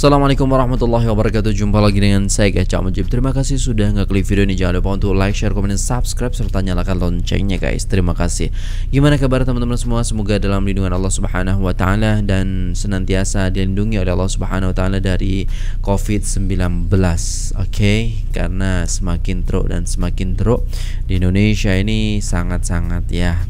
Assalamualaikum warahmatullahi wabarakatuh. Jumpa lagi dengan saya Cak Mujib. Terima kasih sudah ngeklik video ini. Jangan lupa untuk like, share, komen, dan subscribe Serta nyalakan loncengnya guys. Terima kasih. Gimana kabar teman-teman semua? Semoga dalam lindungan Allah subhanahu wa ta'ala Dan senantiasa dilindungi oleh Allah subhanahu wa ta'ala Dari COVID-19 Oke? Okay? Karena semakin teruk dan semakin teruk Di Indonesia ini sangat-sangat ya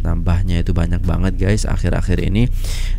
Tambahnya itu banyak banget guys Akhir-akhir ini.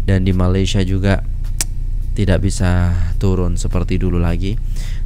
Dan di Malaysia juga tidak bisa turun seperti dulu lagi.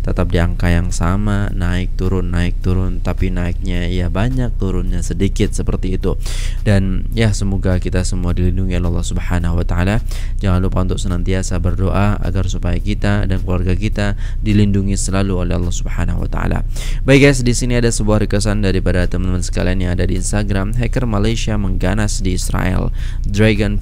Tetap di angka yang sama naik turun naik turun tapi naiknya ya banyak turunnya sedikit seperti itu. Dan ya semoga kita semua dilindungi Allah Subhanahu wa taala. Jangan lupa untuk senantiasa berdoa agar supaya kita dan keluarga kita dilindungi selalu oleh Allah Subhanahu wa taala. Baik guys di sini ada sebuah requestan daripada teman-teman sekalian yang ada di Instagram hacker Malaysia mengganas di Israel Dragon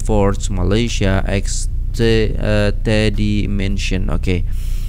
Force Malaysia X uh, Teddy mention Oke okay.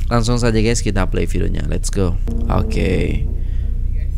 Langsung saja guys kita play videonya. Let's go. Oke okay.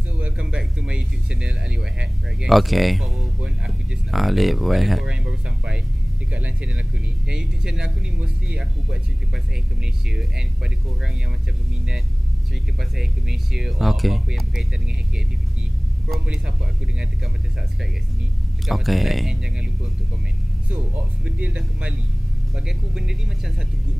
So welcome back to my YouTube channel Ali Wahid Right guys? Okay. So, pun aku just nak Ali Wahid Orang yang baru sampai Dekat dalam channel aku ni. Yang YouTube channel aku ni Mostly aku buat cerita pasal hacker Malaysia And kepada korang yang macam berminat Cerita pasal hacker Malaysia Or okay. apa-apa yang berkaitan dengan hacker activity Korang boleh support aku dengan tekan button subscribe kat sini. Tekan okay. button like And jangan lupa untuk komen. So Ops Bedil dah kembali bagi aku benda ni macam satu good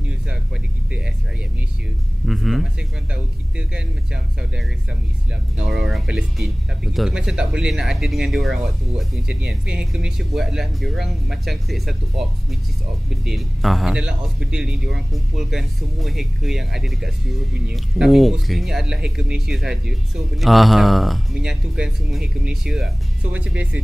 news lah kepada kita as rakyat Malaysia mm-hmm. Sebab macam korang tahu. Kita kan macam saudara sama Islam dengan orang-orang Palestin. Tapi Betul. kita macam tak boleh nak ada dengan dia orang waktu waktu macam ni kan. Tapi yang hacker Malaysia buat adalah dia orang macam create satu ops which is ops bedil. Dan dalam ops bedil ni dia orang kumpulkan semua hacker yang ada dekat seluruh dunia. Tapi oh, mostlynya okay. adalah hacker Malaysia saja So benda macam menyatukan semua hacker Malaysia lah. So macam biasa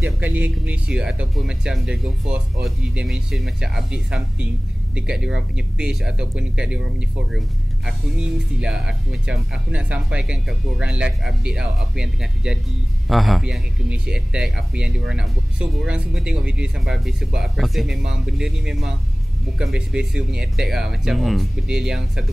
tiap kali hacker Malaysia ataupun macam Dragon Force or 3 Dimension macam update something dekat dia orang punya page ataupun dekat dia orang punya forum aku ni mestilah aku macam aku nak sampaikan kat korang live update tau. Apa yang tengah terjadi Aha. apa yang hacker Malaysia attack apa yang dia orang nak buat. So korang semua tengok video ni sampai habis sebab aku okay. rasa memang benda ni memang bukan biasa-biasa punya attack lah. Macam hmm. Ops Bedil yang 1.0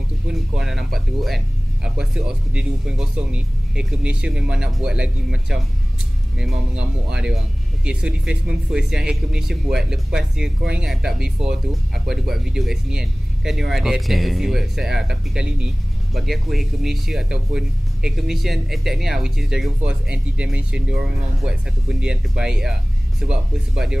tu pun korang dah nampak teruk kan? Aku rasa Ops Bedil 2.0 ni hacker Malaysia memang nak buat lagi macam memang mengamuk lah dia orang. Okay so defacement first yang Hacker Malaysia buat. Lepas je korang ingat tak before tu Aku ada buat video kat sini kan Kan dia orang ada okay. attack a few website lah Tapi kali ni Bagi aku Hacker Malaysia ataupun Hacker Malaysia attack ni lah Which is Dragon Force Anti-Dimension Dia orang memang buat satu benda yang terbaik lah sebab apa? Sebab dia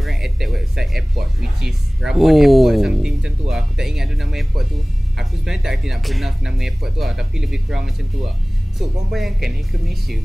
orang attack website airport Which is Rabon oh. Airport Something macam tu lah Aku tak ingat tu nama airport tu Aku sebenarnya tak arti nak pronounce nama airport tu lah Tapi lebih kurang macam tu lah So korang bayangkan Hacker Malaysia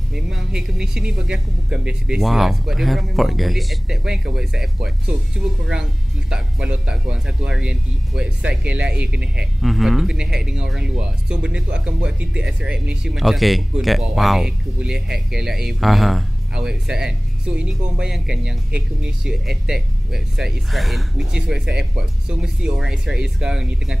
Memang hacker Malaysia ni bagi aku bukan biasa-biasa wow. lah Sebab dia orang memang guys. boleh attack Bayangkan website airport So cuba korang letak kepala otak korang Satu hari nanti Website KLIA kena hack mm-hmm. Lepas tu kena hack dengan orang luar So benda tu akan buat kita as rakyat Malaysia Macam okay. sukun okay. wow. ada hacker boleh hack KLIA punya uh, website kan So ini korang bayangkan yang hacker Malaysia attack website Israel Which is website airport So mesti orang Israel sekarang ni tengah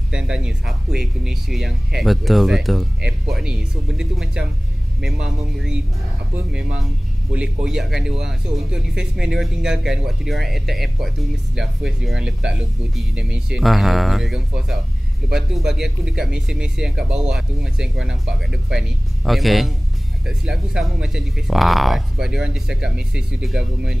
tanya Siapa hacker Malaysia yang hack betul, website betul. airport ni So benda tu macam memang memberi apa memang boleh koyakkan dia orang. So untuk defacement dia orang tinggalkan waktu dia orang attack airport tu mestilah first dia orang letak logo T Dimension and Dragon Force tau. Lepas tu bagi aku dekat mesin-mesin yang kat bawah tu macam yang korang nampak kat depan ni okay. memang tak silap aku sama macam defacement wow. sebab dia orang just cakap message to the government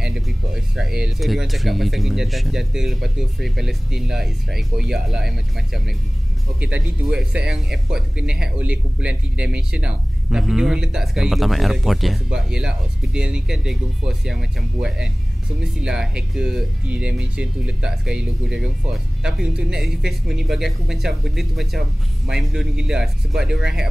and the people of Israel. So dia orang cakap pasal genjatan senjata lepas tu free Palestine lah, Israel koyak lah and macam-macam lagi. Okay tadi tu website yang airport tu kena hack oleh kumpulan 3 Dimension tau. Tapi dia orang letak sekali Yang pertama airport ya Sebab yelah hospital ni kan Dragon Force yang macam buat kan. So mestilah hacker 3 Dimension tu letak sekali logo Dragon Force. Tapi untuk net investment ni bagi aku macam Benda tu macam mind blown gila. Sebab dia orang hack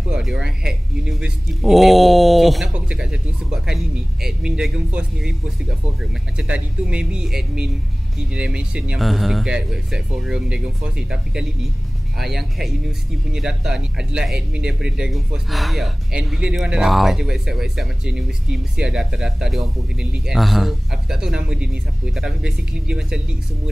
apa? Tau Dia orang hack university punya oh. So kenapa aku cakap macam tu? Sebab kali ni admin Dragon Force ni repost dekat forum. Macam tadi tu maybe admin 3 Dimension yang post uh-huh. dekat website forum Dragon Force ni. Tapi kali ni uh, yang hack university punya data ni adalah admin daripada Dragon Force ni tau. And bila dia orang dah wow. dapat je website-website macam university mesti ada data-data dia orang pun kena leak kan. Uh-huh. So aku tak tahu nama dia ni siapa tapi basically dia macam leak semua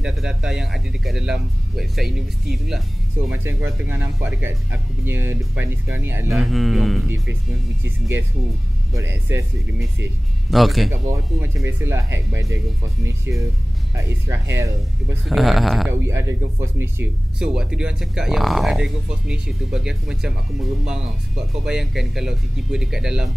data-data yang ada dekat dalam website university tu lah. So macam korang tengah nampak dekat aku punya depan ni sekarang ni adalah mm-hmm. dia orang punya Facebook which is guess who got access with the message. Okay. Kat bawah tu macam biasalah hack by Dragon Force Malaysia uh, Israel Lepas tu dia orang cakap We are Dragon Force Malaysia So waktu dia orang cakap wow. Yang We are Dragon Force Malaysia tu Bagi aku macam Aku meremang tau Sebab kau bayangkan Kalau tiba-tiba dekat dalam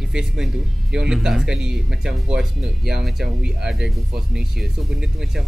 Investment tu Dia orang letak mm-hmm. sekali Macam voice note Yang macam We are Dragon Force Malaysia So benda tu macam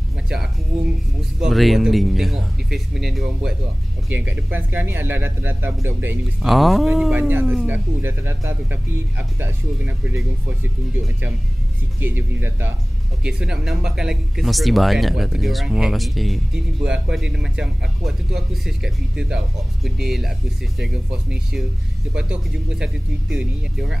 macam aku pun goosebumps Merinding waktu tengok di Facebook yang diorang buat tu lah. Okay yang kat depan sekarang ni adalah data-data budak-budak universiti Ah. Sebenarnya banyak tak silap aku data-data tu Tapi aku tak sure kenapa Dragon Force dia tunjuk macam sikit je punya data Okay so nak menambahkan lagi keseronokan Mesti banyak waktu datanya, diorang semua hack pasti. ni Tiba-tiba aku ada macam Aku waktu tu aku search kat Twitter tau Ops Bedil Aku search Dragon Force Malaysia. Lepas tu aku jumpa satu Twitter ni Dia orang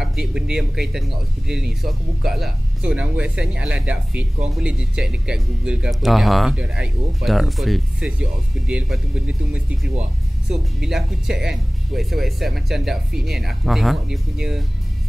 update benda yang berkaitan dengan Ops Bedil ni. So aku buka lah. So nama website ni adalah Darkfeed. Korang boleh je check dekat Google ke apa Aha. Darkfeed.io Lepas tu kau search je Ops Bedil Lepas tu benda tu mesti keluar. So bila aku check kan Website-website macam Darkfeed ni kan Aku Aha. tengok dia punya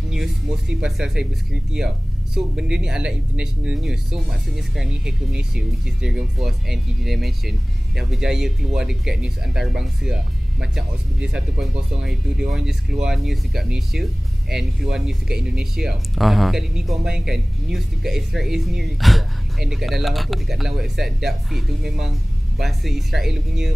news mostly pasal cyber security tau So benda ni adalah international news. So maksudnya sekarang ni Hacker Malaysia Which is Dragon Force and TD Dimension Dah berjaya keluar dekat news antarabangsa. Lah Macam Oxford 1.0 hari tu Dia orang just keluar news dekat Malaysia And keluar news dekat Indonesia tau. Aha. Tapi kali ni korang bayangkan News dekat Israel sendiri keluar And dekat dalam apa? Dekat dalam website Darkfeed tu memang Bahasa Israel punya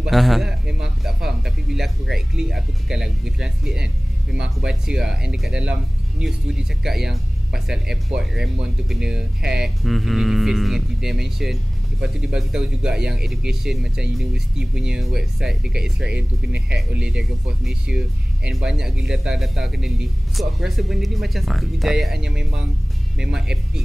bahasa Aha. lah. Memang aku tak faham. Tapi bila aku right click Aku tekan lah Google Translate kan. Memang aku baca lah. And dekat dalam news tu dia cakap yang Pasal airport Raymond tu kena hack Kena Mhm. deface dengan T-Dimension Lepas tu dia bagi tahu juga yang education macam university punya website dekat Israel tu kena hack oleh Dragon Force Malaysia and banyak gila data-data kena leak. So aku rasa benda ni macam satu kejayaan yang memang memang epic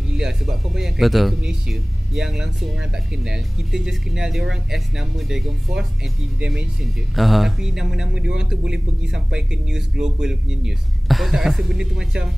gila sebab kau bayangkan Betul. ke Malaysia yang langsung orang tak kenal, kita just kenal dia orang as nama Dragon Force and T Dimension je. Aha. Tapi nama-nama dia orang tu boleh pergi sampai ke news global punya news. Kau tak rasa benda tu macam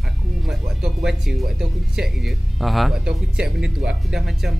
aku waktu aku baca, waktu aku check je, Aha. Waktu aku check benda tu Aku dah macam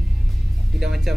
Aku dah macam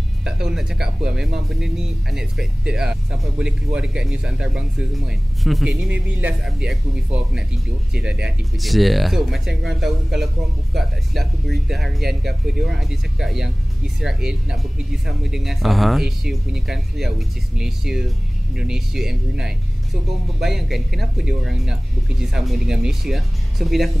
Tak tahu nak cakap apa lah. Memang benda ni Unexpected lah Sampai boleh keluar dekat news antarabangsa semua kan Okay ni maybe last update aku Before aku nak tidur Cik tak ada tipu je Sia. So macam korang tahu Kalau korang buka Tak silap aku berita harian ke apa Dia orang ada cakap yang Israel nak bekerjasama dengan. South Asia punya country lah Which is Malaysia Indonesia and Brunei So korang bayangkan Kenapa dia orang nak bekerjasama dengan Malaysia ah? So bila aku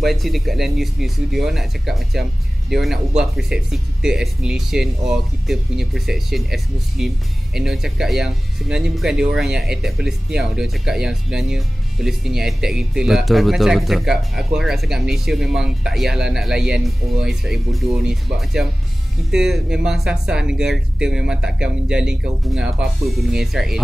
baca dekat dalam news-news tu Dia orang nak cakap macam Dia orang nak ubah persepsi kita as Malaysian Or kita punya perception as Muslim And dia orang cakap yang Sebenarnya bukan dia orang yang attack Palestin tau Dia orang cakap yang sebenarnya Palestin yang attack kita lah Betul, Macam betul, aku betul. cakap Aku harap sangat Malaysia memang tak payahlah nak layan orang Israel bodoh ni Sebab macam kita memang sasar negara kita memang takkan menjalinkan hubungan apa-apa pun dengan Israel.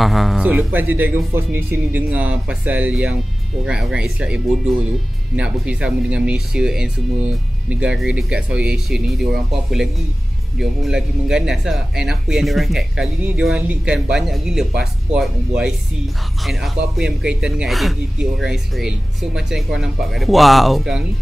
Aha. So lepas je Dragon Force Malaysia ni dengar pasal yang orang-orang Israel bodoh tu nak bekerjasama dengan Malaysia and semua negara dekat Southeast Asia ni dia orang pun apa lagi dia pun lagi mengganas lah. And apa yang diorang hack Kali ni diorang leakkan banyak gila Pasport, nombor IC And apa-apa yang berkaitan dengan identiti orang Israel. So macam yang korang nampak kat depan Wow. sekarang ni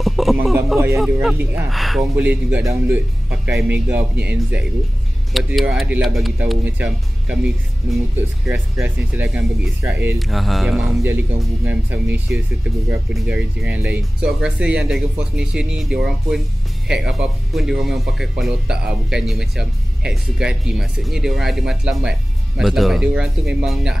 Memang gambar yang diorang leak lah. Korang boleh juga download Pakai Mega punya NZ tu. Lepas tu diorang adalah bagi tahu macam Kami mengutuk sekeras-kerasnya serangan bagi Israel Aha. Yang mahu menjalinkan hubungan bersama Malaysia Serta beberapa negara jiran lain So aku rasa yang Dragon Force Malaysia ni Diorang pun hack apa-apa Diorang memang pakai kepala otak lah Bukannya macam hack suka hati Maksudnya diorang ada matlamat Matlamat Betul. diorang tu memang nak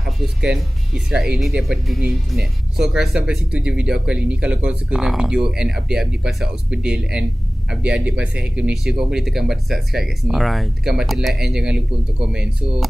hapuskan Israel ni daripada dunia internet So aku rasa sampai situ je video aku kali ni Kalau kau suka dengan Ah. video and update-update pasal Oxbedil And update-update pasal Hacker Malaysia Kau boleh tekan button subscribe kat sini Alright. Tekan button like and jangan lupa untuk komen So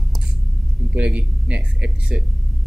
Jumpa lagi next episode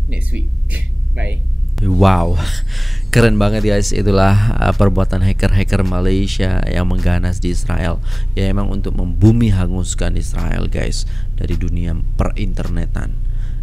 Next week Bye Wow, keren banget guys. Itulah uh, perbuatan hacker-hacker Malaysia yang mengganas di Israel. Ya emang untuk membumi hanguskan Israel guys dari dunia perinternetan.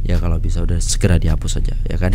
Ya kalau bisa udah segera dihapus saja ya kan.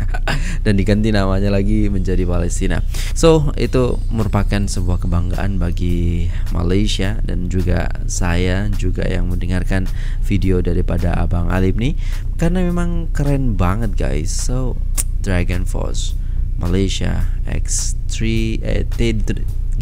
Dan diganti namanya lagi menjadi Palestina. So itu merupakan sebuah kebanggaan bagi Malaysia dan juga saya juga yang mendengarkan video daripada Abang Alip nih karena memang keren banget guys. So Dragon Force Malaysia X3 eh, T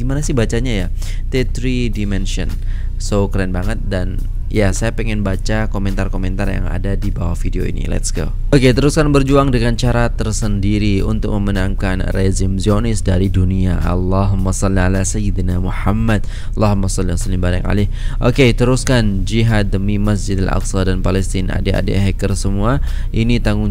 gimana sih bacanya ya T3 Dimension so keren banget dan ya saya pengen baca komentar-komentar yang ada di bawah video ini. Let's go. Oke teruskan berjuang dengan cara tersendiri untuk memenangkan rezim Zionis dari dunia. Allahumma salli ala Sayyidina Muhammad. Allahumma salli wa sallim barik alaih. Oke teruskan jihad demi Masjidil Aqsa dan Palestina adik-adik hacker semua. Ini tanggung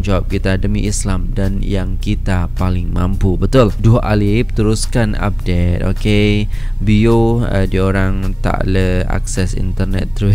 jawab kita demi Islam dan yang kita paling mampu. Betul? Duh Alif teruskan update. Oke bio uh, dia orang tak le akses internet through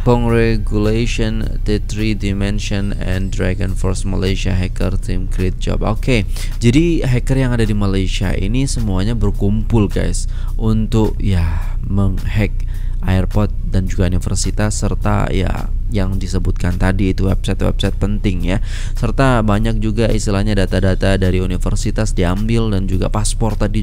Pong Regulation T3 Dimension and Dragon Force Malaysia Hacker Team Great Job. Oke Jadi hacker yang ada di Malaysia ini semuanya berkumpul guys Untuk ya menghack airport dan juga universitas serta ya yang disebutkan tadi itu website-website penting ya. Serta banyak juga istilahnya data-data dari universitas diambil dan juga paspor tadi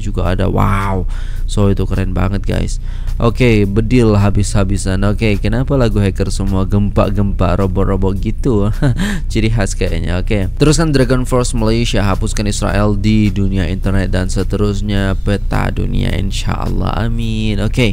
juga ada. Wow so itu keren banget guys. Oke okay, bedil habis-habisan. Oke okay, kenapa lagu hacker semua gempa-gempa robot-robot gitu? Ciri khas kayaknya oke. Okay. teruskan Dragon Force Malaysia hapuskan Israel di dunia internet dan seterusnya. Peta dunia insyaallah amin. Oke. Okay.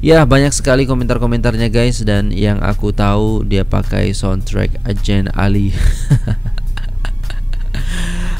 ya banyak sekali komentar-komentarnya guys dan yang aku tahu dia pakai soundtrack Agent Ali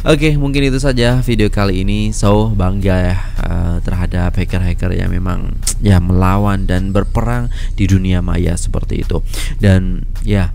Oke, okay, mungkin itu saja video kali ini. So bangga ya uh, terhadap hacker-hacker yang memang ya melawan dan berperang di dunia maya seperti itu. Dan ya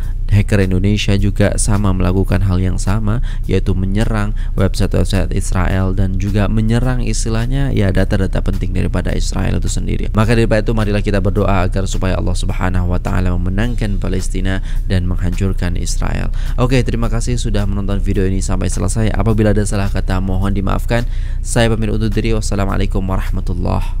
hacker Indonesia juga sama melakukan hal yang sama yaitu menyerang website-website Israel dan juga menyerang istilahnya ya data-data penting daripada Israel itu sendiri. Maka daripada itu marilah kita berdoa agar supaya Allah Subhanahu wa taala memenangkan Palestina dan menghancurkan Israel. Oke, terima kasih sudah menonton video ini sampai selesai. Apabila ada salah kata mohon dimaafkan. Saya pamit undur diri. Wassalamualaikum warahmatullahi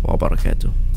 wabarakatuh.